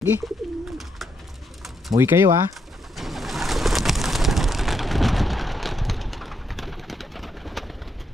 Sige. Muwi kayo ah.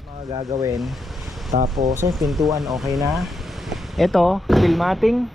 Mga gagawin. Tapos, yung pintuan okay na. Ito, filmating.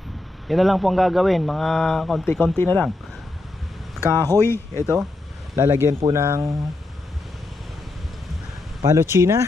Yan na lang po ang gagawin. Mga konti-konti na lang. Kahoy, ito. Lalagyan po ng palochina.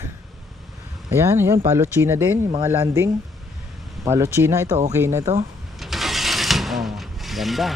Ayan, ayan, palochina din. Yung mga landing. Palochina, ito, okay na ito. Ganda.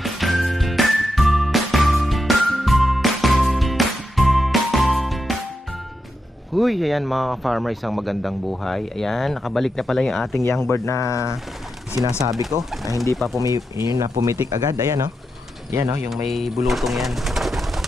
Huy, ayan mga farmer isang magandang buhay. Ayan, nakabalik na pala yung ating young bird na sinasabi ko na hindi pa pumi yun na pumitik agad. Ayan oh. Ayan oh, yung may bulutong yan.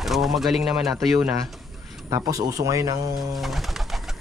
Pero magaling naman natuyo na. Tapos uso ngayon ng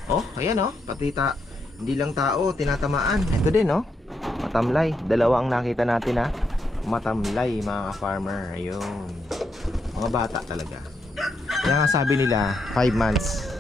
Oh, ayan oh, pati ta hindi lang tao tinatamaan. Ito din oh. Matamlay. Dalawa ang nakita natin ha. Matamlay mga farmer. Ayun. Mga bata talaga. Kaya nga sabi nila 5 months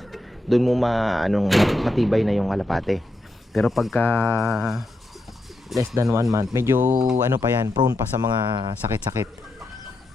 doon mo ma anong matibay na yung kalapate. Pero pagka less than 1 month, medyo ano pa yan, prone pa sa mga sakit-sakit.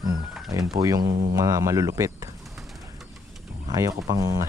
Hmm, ayun po yung mga malulupit. Ayaw ko pang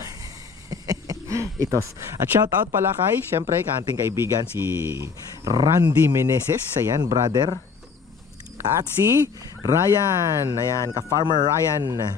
itos. At shout out pala kay, syempre, kanting kaibigan si Randy Meneses. Ayan, brother. At si Ryan. Ayan, ka-farmer Ryan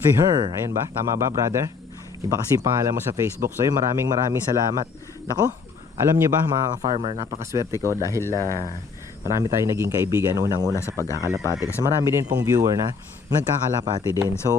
Fiher. Ayan ba? Tama ba, brother? Iba kasi pangalan mo sa Facebook. So, yun, maraming maraming salamat. Nako, alam niyo ba mga ka-farmer, napakaswerte ko dahil ah, marami tayong naging kaibigan unang-una sa pagkakalapati. Kasi marami din pong viewer na nagkakalapati din. So,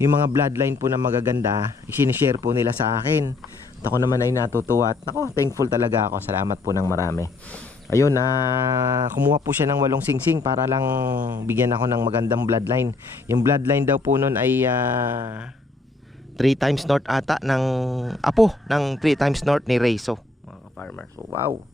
yung mga bloodline po na magaganda, isinishare po nila sa akin. At ako naman ay natutuwa at nako, thankful talaga ako. Salamat po ng marami. Ayun na kumuha po siya ng walong singsing para lang bigyan ako ng magandang bloodline. Yung bloodline daw po nun ay 3 times north ata ng apo ng 3 times north ni Rayso mga farmer. So wow.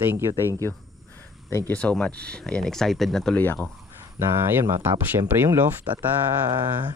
Thank you, thank you. Thank you so much. Ayan, excited na tuloy ako. Na ayun, matapos syempre yung loft at ah,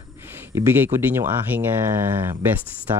ibigay ko din yung aking ah, best sa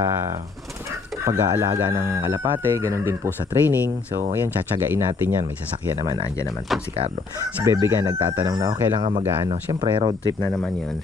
pag-aalaga ng alapate, ganun din po sa training. So, ayan, tsatsagain natin yan. May sasakyan naman, andyan naman po si Carlo. Si Bebe Guy nagtatanong na, okay lang ka mag-ano. Siyempre, road trip na naman yun.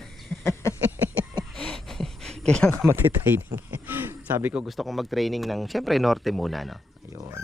Kailangan magte-training. Sabi ko, gusto kong mag-training ng, siyempre, norte muna, no? Ayun.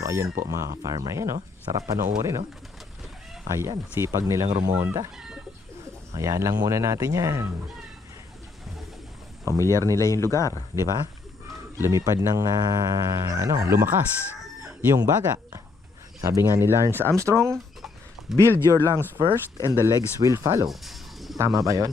So, ayun po mga farmer. Ayan, no? Sarap panoorin, no? Ayan, sipag nilang rumonda. Ayan lang muna natin yan. Pamilyar nila yung lugar, di ba? Lumipad ng ah, ano, lumakas yung baga. Sabi nga ni Lance Armstrong, build your lungs first and the legs will follow. Tama ba 'yon?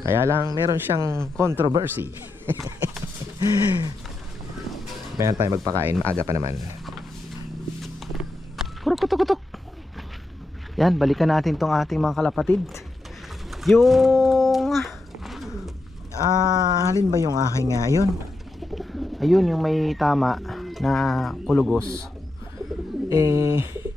Kaya lang meron siyang controversy. Meron tayo magpakain, maaga pa naman. Kuruk kutuk kutuk. Yan, balikan natin tong ating mga kalapatid. Yung ah, alin ba yung aking nga yun? Ayun yung may tama na kulugos. Eh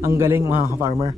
ang galing mga farmer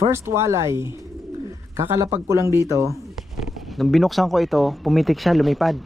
first walay. Kakalapag ko lang dito. Nung binuksan ko ito pumitik siya lumipad.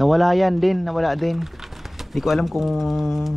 Nawala yan din nawala din. Hindi ko alam kung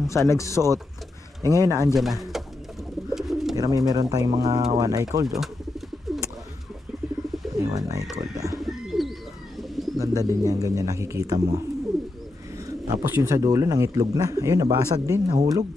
saan nagsusuot. Eh ngayon naandyan na. Pero may meron tayong mga one eye cold oh. May one eye cold ah. Ganda din yan ganyan nakikita mo tapos yun sa dulo ng itlog na. Ayun, nabasag din, nahulog.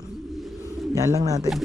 Yan lang natin.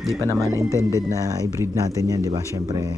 Hindi pa naman intended na i-breed natin yan, di ba? Syempre,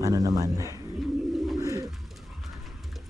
ano naman.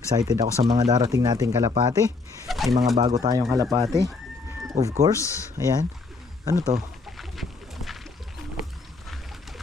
Excited ako sa mga darating nating kalapate. May mga bago tayong kalapate. Of course, ayan. Ano to?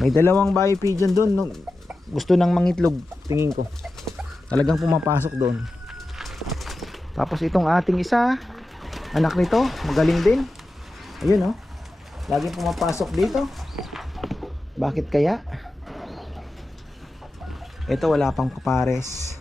May dalawang bayo pigeon doon. Gusto nang mangitlog, tingin ko. Talagang pumapasok doon. Tapos itong ating isa, anak nito, magaling din. Ayun oh. Laging pumapasok dito. Bakit kaya? Ito wala pang kapares.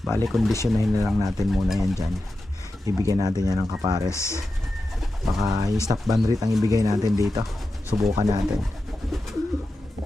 Bali kondisyonahin na lang natin muna yan dyan. Ibigyan natin yan ng kapares. Baka yung stop band rate ang ibigay natin dito. Subukan natin.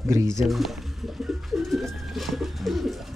Grizzle.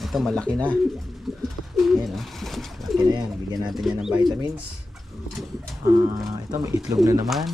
Ito malaki na. Ayan oh. Okay na yan. Bigyan natin yan ng vitamins. Uh, ito, may itlog na naman.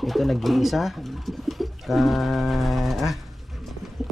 Ito, nag-iisa. Ka... Ah!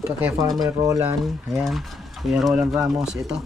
Ka kay Farmer Roland. Ayan. Kuya Roland Ramos. Ito.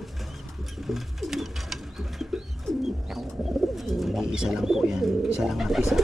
Nag-iisa lang po yan. Isa lang na pisa.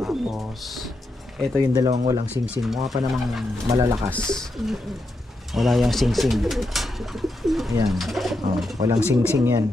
Tapos ito yung dalawang walang sing-sing. Mukha pa namang malalakas. Wala yung sing-sing. Ayan. Oh, walang sing-sing yan.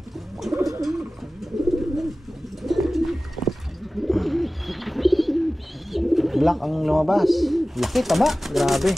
Black ang lumabas. Laki, taba. Grabe.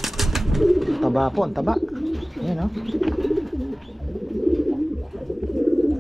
Taba po, taba. Ayan, oh.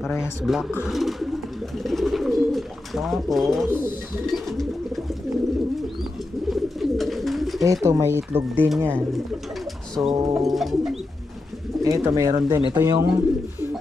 Parehas black. Tapos, ito may itlog din yan. So, ito meron din. Ito yung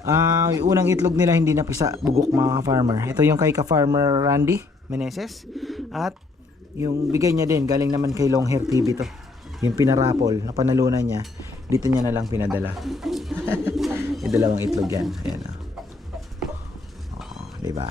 yung unang itlog nila hindi napisa bugok mga farmer. Ito yung kay ka-farmer Randy Meneses. At yung bigay niya din galing naman kay Long Hair TV to. Yung pinarapol na panalunan niya, dito niya na lang pinadala. yung dalawang itlog yan. Ayan oh. Oh, di ba?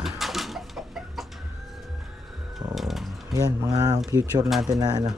Ayan mga future natin na ano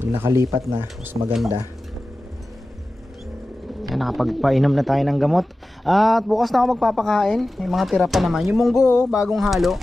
nakalipat na mas maganda. Yan nakapagpainom na tayo ng gamot. At bukas na ako magpapakain. May mga tira pa naman. Yung munggo oh, bagong halo.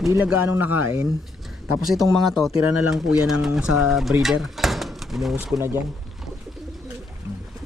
Hindi na gaanong nakain. Tapos itong mga to tira na lang po yan ng sa breeder. Inuhos ko na dyan.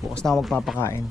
Bukas na ako magpapakain.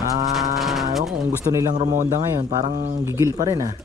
Ah kung gusto nilang rumonda ngayon. Parang gigil pa rin ah.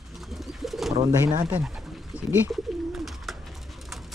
Parondahin natin sige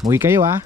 Muwi kayo ah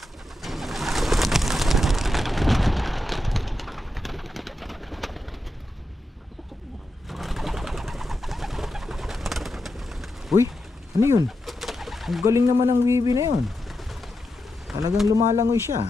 Uy, ano yun? Ang galing naman ng bibi na yun. Talagang lumalangoy siya.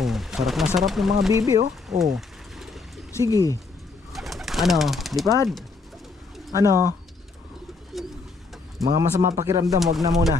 Oh, sarap na sarap ng mga bibi oh. Oh. Sige. Ano, lipad. Ano? Mga masama pakiramdam, wag na muna.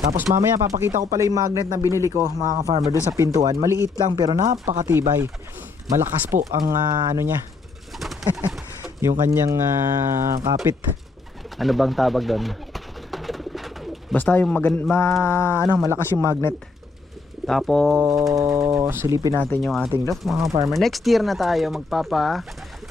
Tapos mamaya papakita ko pala yung magnet na binili ko mga ka-farmer doon sa pintuan. Maliit lang pero napakatibay. Malakas po ang ah, ano niya. yung kanyang ah, kapit. Ano bang tawag doon? Basta yung magan ma ano malakas yung magnet. Tapos silipin natin yung ating loft mga farmer. Next year na tayo magpapa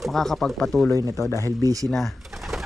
makakapagpatuloy nito dahil busy na.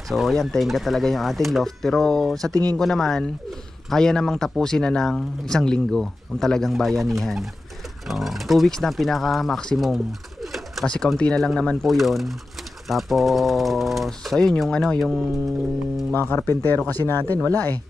So yan tenga talaga yung ating loft. Pero sa tingin ko naman kaya namang tapusin na ng isang linggo kung talagang bayanihan. Oh, two weeks na pinaka maximum. Kasi kaunti na lang naman po 'yon. Tapos ayun yung ano yung mga karpentero kasi natin wala eh.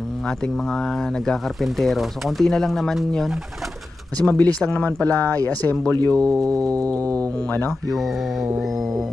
Yung ating mga nagkakarpentero. So konti na lang naman 'yon. Kasi mabilis lang naman pala i-assemble yung ano, yung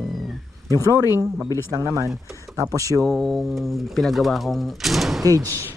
yung flooring, mabilis lang naman. Tapos yung pinagawa kong cage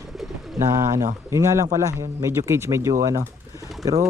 na ano, yun nga lang pala, yun, medyo cage, medyo ano. Pero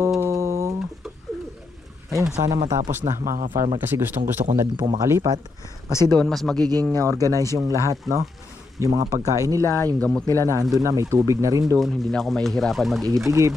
ayun, sana matapos na mga farmer kasi gustong gusto ko na din pong makalipat. Kasi doon mas magiging uh, organize yung lahat, no? Yung mga pagkain nila, yung gamot nila na andun na, may tubig na rin doon, hindi na ako mahihirapan mag-igib-igib.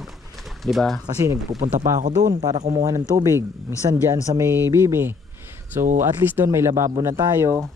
'Di ba? Kasi nagpupunta pa ako doon para kumuha ng tubig. Minsan diyan sa may bibi. So at least doon may lababo na tayo.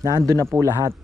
Na andun na po lahat.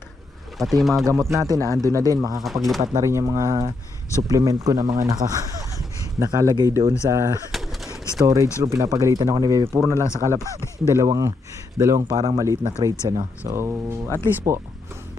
Pati yung mga gamot natin na andun na din. Makakapaglipat na rin yung mga supplement ko na mga naka, nakalagay doon sa storage room. Pinapagalitan ako ni Bebe. Puro na lang sa kalapati. dalawang, dalawang parang maliit na crates. Ano? So at least po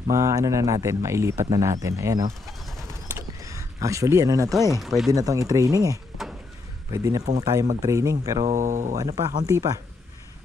maano na natin, mailipat na natin. Ayan oh. Actually, ano na to eh. Pwede na tong i-training eh. Pwede na pong tayo mag-training. Pero ano pa, konti pa.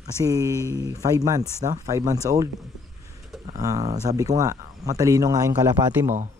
Kasi 5 months, no? 5 months old. Ah, sabi ko nga, matalino nga yung kalapati mo.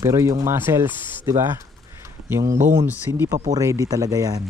Pero yung muscles, di ba? Yung bones, hindi pa po ready talaga yan.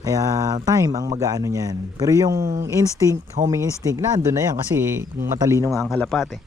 Kaya time ang mag-aano niyan. Pero yung instinct, homing instinct, na na yan kasi matalino nga ang kalapate.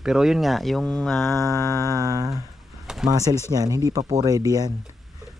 Pero yun nga, yung ah, muscles niyan, hindi pa po ready yan.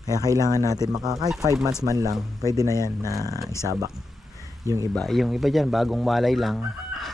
Kaya kailangan natin maka kahit 5 months man lang, pwede na yan na isabak. Yung iba, yung iba diyan bagong walay lang.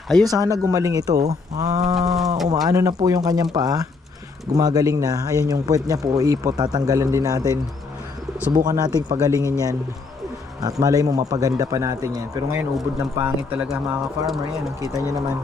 Ayun sana gumaling ito. oh. Ah, umaano na po yung kanyang paa. Gumagaling na. Ayun yung puwet niya puro ipot, tatanggalan din natin. Subukan nating pagalingin yan. At malay mo mapaganda pa natin yan. Pero ngayon ubod ng pangit talaga mga farmer yan. Kita niyo naman.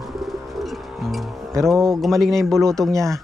Mm. Pero gumaling na yung bulutong niya.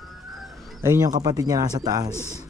Ayun yung kapatid niya nasa taas.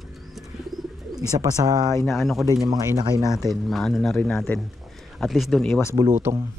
Isa pa sa inaano ko din yung mga inakay natin. Maano na rin natin. At least doon iwas bulutong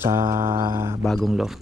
sa bagong loft.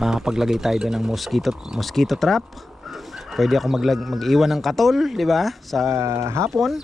Makakapaglagay tayo doon ng mosquito, mosquito trap. Pwede ako mag-iwan ng katol, di ba? Sa hapon.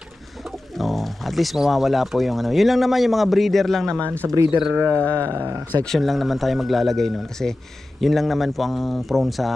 No, at least mawawala po yung ano. Yun lang naman yung mga breeder lang naman sa breeder ah, section lang naman tayo maglalagay noon kasi yun lang naman po ang prone sa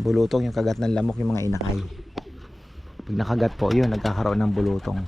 bulutong yung kagat ng lamok yung mga inakay. Pag nakagat po yun nagkakaroon ng bulutong.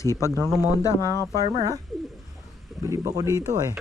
Sipag ng rumonda mga farmer ha. Bilib ako dito eh.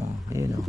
Oh, ayun oh.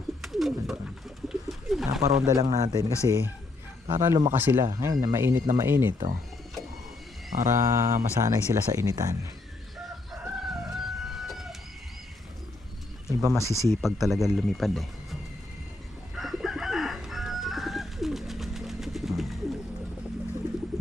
Naparonda lang natin kasi para lumakas sila. Ngayon mainit na mainit oh para masanay sila sa initan. Iba masisipag talaga lumipad eh. Hmm.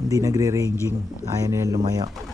Hindi nagre-ranging. Ayaw nila lumayo.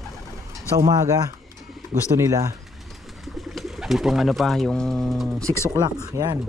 Sa umaga, gusto nila. Tipong ano pa, yung 6 o'clock. Yan.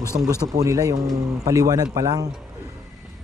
Gustong gusto po nila yung paliwanag pa lang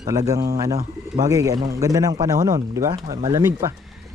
talagang ano bagay anong ganda ng panahon nun di ba malamig pa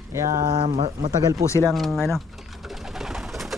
kaya ma- matagal po silang ano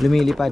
lumilipad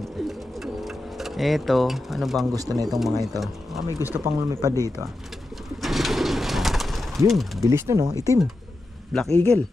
eto ano bang gusto na itong mga ito ah, may gusto pang lumipad dito ah. yun bilis na no itim black eagle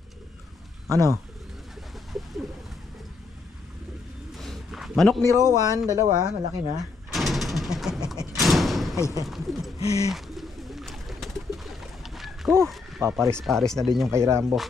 ano manok ni Rowan dalawa malaki na Ko, paparis-paris na din yung kay Rambo.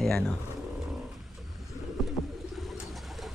Ayan oh.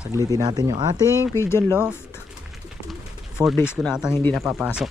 Saglitin natin yung ating pigeon loft. 4 days ko na atang hindi napapasok.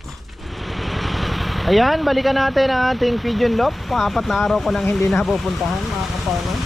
Ayan, balikan natin ang ating pigeon loft. Apat na araw ko nang hindi napupuntahan mga kaparmer.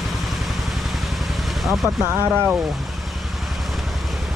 Apat na araw.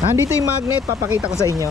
Nandito yung magnet, papakita ko sa inyo.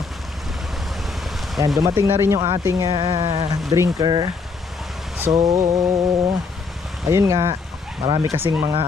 Yan, dumating na rin yung ating ah, drinker. So, ayun nga, marami kasing mga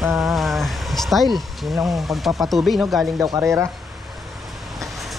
ah, style. Ang pagpapatubig, no? Galing daw karera.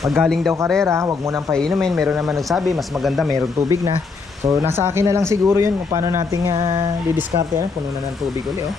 Pag galing daw karera, wag mo nang painumin. Meron naman nagsabi, mas maganda, meron tubig na. So, nasa akin na lang siguro yun kung paano nating uh, didiskarte yan. Puno na ng tubig uli, oh.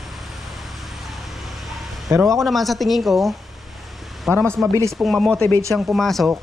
Pero ako naman sa tingin ko, para mas mabilis pong ma-motivate siyang pumasok,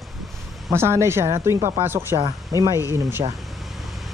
masanay siya na tuwing papasok siya, may maiinom siya.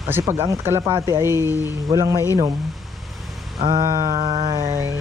Kasi pag ang kalapate ay walang mainom, ay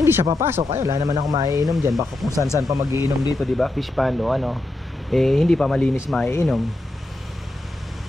hindi siya papasok. Ay, wala naman ako maiinom diyan. Baka kung saan-saan pa magiinom dito, 'di ba? Fish pond o ano, eh hindi pa malinis maiinom.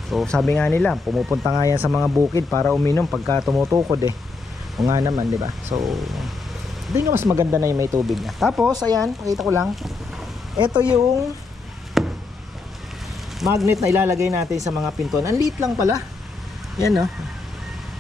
So, sabi nga nila, pumupunta nga yan sa mga bukid para uminom pagka tumutukod eh. O nga naman, 'di ba? So, hindi nga mas maganda na yung may tubig na. Tapos, ayan, pakita ko lang. Ito yung magnet na ilalagay natin sa mga pintuan. Ang liit lang pala. Yan no.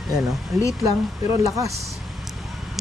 Yan no. Ang liit lang pero ang lakas.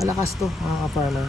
Malakas to mga ka-farmer.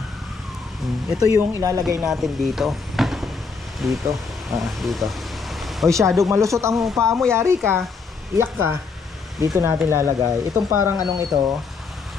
Hmm. Ito yung ilalagay natin dito. Dito. Ah, dito. Hoy Shadow, malusot ang paa mo, yari ka. Iyak ka. Dito natin lalagay. Itong parang anong ito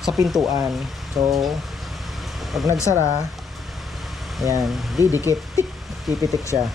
sa pintuan. So, pag nagsara, ayan, didikit. Tik, pipitik siya.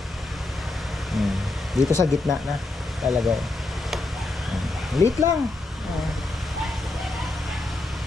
Hmm. Dito sa gitna na lalagay. Hmm. Liit lang. Oh.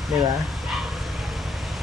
Di ba?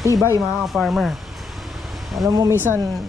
Tibay mga farmer. Alam mo minsan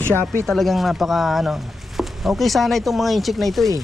Shopee talagang napaka ano. Okay sana itong mga inchik na ito eh.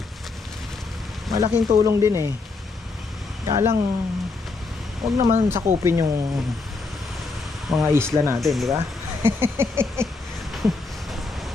Malaking tulong din eh. Kaya lang wag naman sakupin yung mga isla natin, di ba?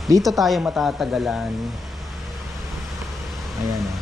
Dito tayo matatagalan. Ayan oh.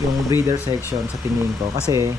Yung breeder section sa tingin ko kasi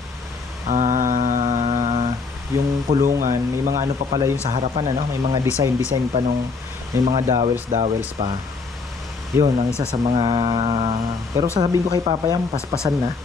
ah yung kulungan, may mga ano pa pala yung sa harapan ano, may mga design design pa nung may mga dowels dowels pa. Yun ang isa sa mga pero sasabihin ko kay Papa yan, paspasan na.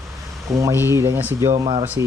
Kung mahihila niya si Jomar, si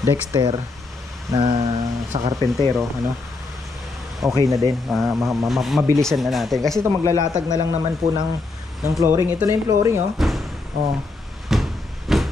Dexter na sa karpentero, ano, okay na din. Ma- ma- ma- ma- mabilisan na natin. Kasi ito maglalatag na lang naman po ng ng flooring. Ito na yung flooring, oh. Oh.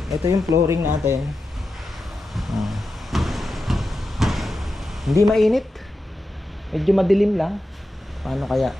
Ito yung flooring natin. Oh. Hindi mainit. Medyo madilim lang. Paano kaya?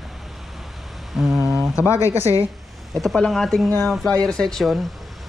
Mm, sa bagay kasi, ito pa lang ating ah, flyer section,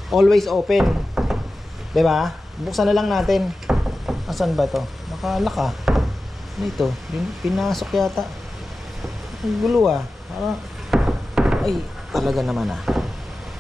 always open. 'Di ba? Buksan na lang natin. Asan ba 'to? Nakalaka. Ano ito? Pin- Pinasok yata. Ang gulo ah. Parang ay, talaga naman ah.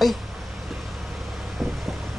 Ay.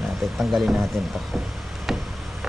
Natin tanggalin natin 'to.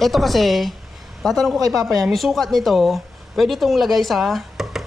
Ito kasi, tatanong ko kay Papa yan, may sukat nito, pwede itong lagay sa,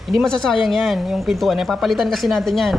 hindi masasayang yan, yung pintuan. Papalitan kasi natin yan.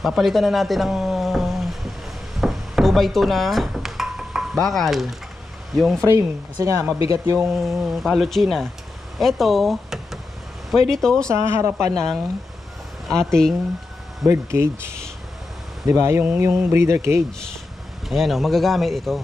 Papalitan na natin ng 2x2 na bakal. Yung frame, kasi nga, mabigat yung paluchina. Ito, pwede to sa harapan ng ating bird cage. 'Di ba? Yung yung breeder cage. Ayan oh, magagamit ito.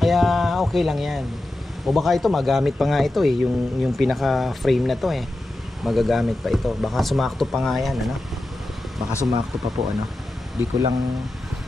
Kaya okay lang 'yan. O baka ito magamit pa nga ito eh, yung yung pinaka frame na to eh. Magagamit pa ito. Baka sumakto pa nga 'yan, ano? Baka sumakto pa po ano. Di ko lang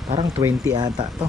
parang 20 ata to.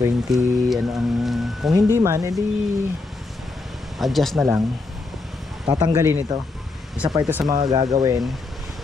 20 ano ang kung hindi man edi adjust na lang. Tatanggalin ito. Isa pa ito sa mga gagawin.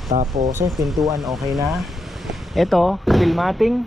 Tapos yung pintuan okay na. Ito, steel matting.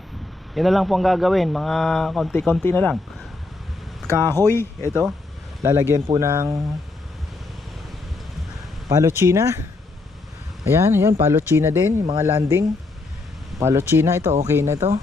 Yan na lang po ang gagawin, mga konti-konti na lang kahoy ito lalagyan po ng palochina ayan yun palochina din yung mga landing palochina ito okay na ito.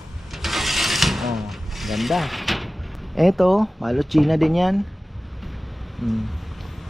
Oh ganda. Ito palochina din yan. Hmm.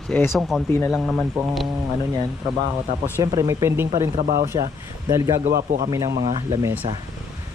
si Esong konti na lang naman po ang ano niyan trabaho. Tapos syempre may pending pa rin trabaho siya dahil gagawa po kami ng mga lamesa.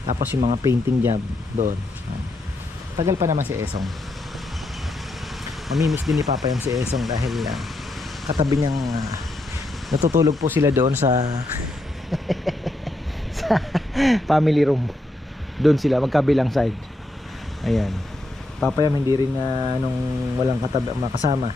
Tapos yung mga painting job doon. Tagal pa naman si Esong. Mamimiss din ni Papa yung si Esong dahil uh, katabi niyang ah, natutulog po sila doon sa family room. Doon sila magkabilang side. Ayan. Papa Yam hindi rin uh, nung walang katabi makasama.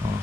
Oh.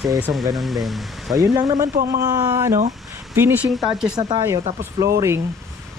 si Esong ganun din. So yun lang naman po ang mga ano finishing touches na tayo. Tapos flooring.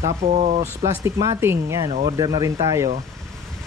Tapos plastic matting. Yan order na rin tayo.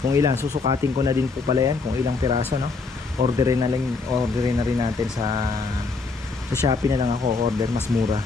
Kung ilan susukatin ko na din po pala yan kung ilang piraso no? Orderin na lang orderin na rin natin sa sa Shopee na lang ako order mas mura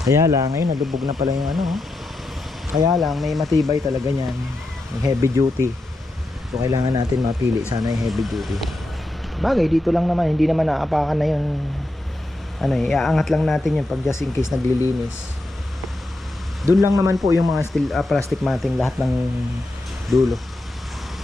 kaya lang ngayon nadubog na pala yung ano oh. kaya lang may matibay talaga yan yung heavy duty. So kailangan natin mapili sana yung heavy duty. Bagay dito lang naman hindi naman naapakan na yung ano eh, iaangat lang natin yung pag just in case naglilinis. Doon lang naman po yung mga steel ah, plastic matting lahat ng dulo.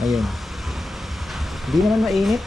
Ayun. Hindi naman mainit.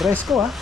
Presko ah.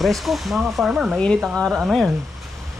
Presko mga farmer mainit ang araw ano yun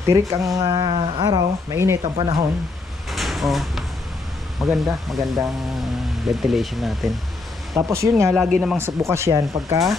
tirik ang ah, araw mainit ang panahon. Oh maganda magandang ventilation natin. Tapos yun nga lagi namang bukas yan pagka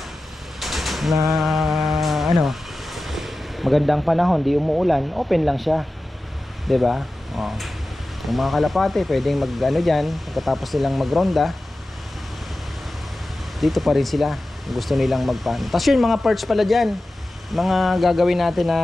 na ano magandang panahon di umuulan open lang siya. 'di ba? Oh. Kung mga kalapate pwedeng mag ano dyan pagkatapos nilang magronda dito pa rin sila. Gusto nilang magpan tapos yun mga parts pala dyan mga gagawin natin na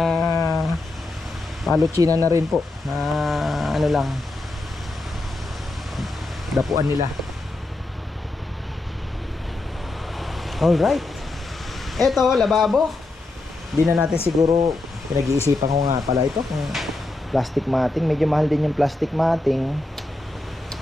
paluchina na rin po na ano lang dapuan nila. Alright eto lababo. Hindi na natin siguro pinag-iisipan ko nga pala ito kung plastic matting. Medyo mahal din yung plastic matting.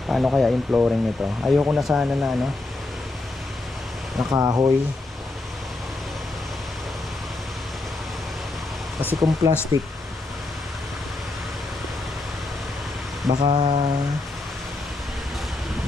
Paano kaya yung flooring nito? Ayoko na sana na ano nakahoy. Kasi kung plastic baka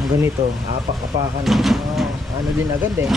ganito apak-apakan oh, ano din agad eh.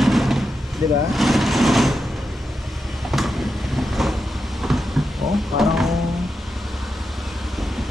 Di ba? Oh parang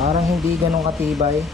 parang hindi ganun katibay.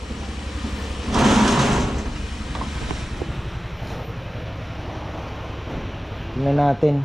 Tingnan natin.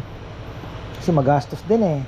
Kasi magastos din eh.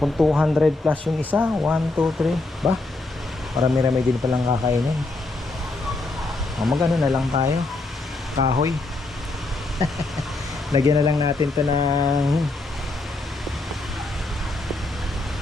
Kung 200 plus yung isa 1, 2, 3 ba marami-rami din palang kakainin. O magano na lang tayo. Kahoy. Lagyan na lang natin to ng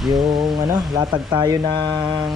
yung ano latag tayo ng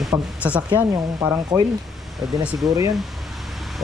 yung pagsasakyan yung parang coil. Pwede na siguro yun.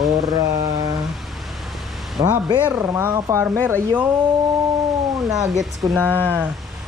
Or ah, rubber mga ka-farmer. Ayun! Nuggets ko na.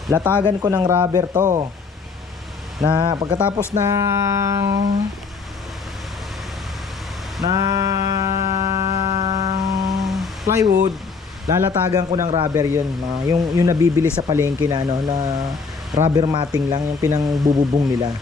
Latagan ko ng rubber to na pagkatapos ng ng plywood lalatagan ko ng rubber yun yung, yung nabibili sa palengke na ano na rubber matting lang yung pinangbububong nila.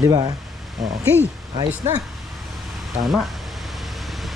Di ba? Oh, okay. Ayos na. Tama.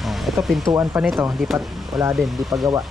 Oh, ito pintuan pa nito. Hindi pa wala din. Hindi pa gawa.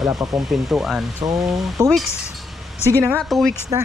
Wala pa pong pintuan. So 2 weeks. Sige na nga 2 weeks na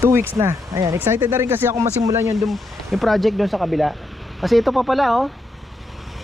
2 weeks na. Ayan excited na rin kasi ako masimulan yung, yung project doon sa kabila. Kasi ito pa pala oh.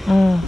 Mm.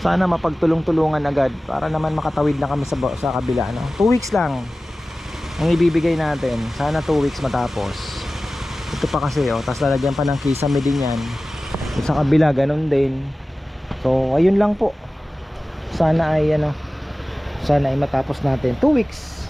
sana mapagtulong-tulungan agad para naman makatawid na kami sa, sa kabila no? 2 weeks lang ang ibibigay natin. Sana 2 weeks matapos. Ito pa kasi oh. Tapos lalagyan pa ng kisame din yan sa kabila ganun din. So ayun lang po. Sana ay ano sana ay matapos natin. 2 weeks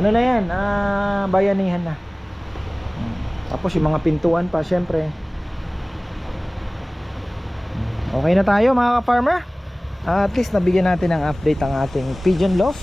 ano na yan ah, bayanihan na Hmm. tapos yung mga pintuan pa syempre okay na tayo mga ka-farmer Ah, at least nabigyan natin ng update ang ating pigeon loft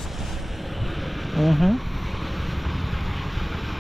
mhm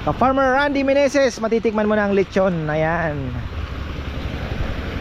ka-farmer Randy Meneses matitikman mo na ang lechon ayan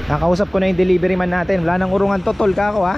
Nakausap ko na yung delivery man natin. Wala nang urungan to, tol ka ako ha.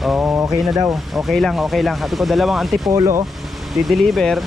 Oh, okay na daw. Okay lang, okay lang. Sabi ko dalawang antipolo di-deliver.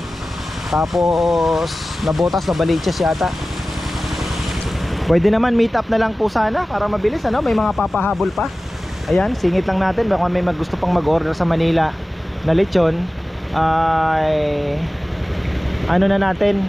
Tapos nabotas na baliches yata. Pwede naman meet up na lang po sana para mabilis ano, may mga papahabol pa. Ayan, singit lang natin baka may mag gusto pang mag-order sa Manila na lechon ay ano na natin.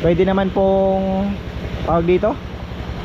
Pwede naman pong tawag dito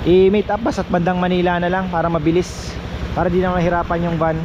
i-meet up basta bandang Manila na lang para mabilis para di na mahirapan yung van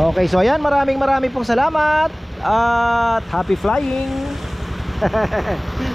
okay so ayan maraming maraming pong salamat at happy flying